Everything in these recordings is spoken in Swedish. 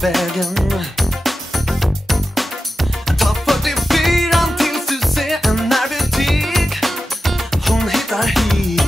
vägen. Ta 44 tills du ser en närbutik. Hon hittar hit.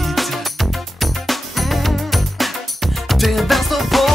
Mm. Det är vänster på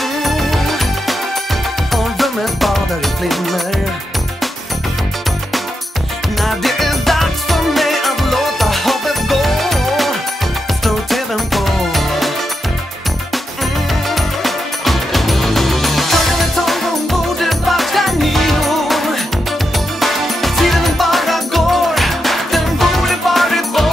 mm. Och rummet badar i flimmer.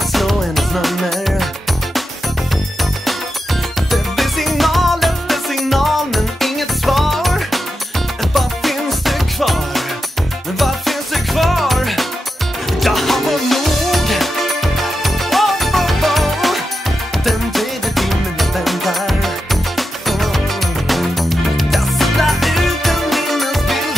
starts snowing, it's not mad.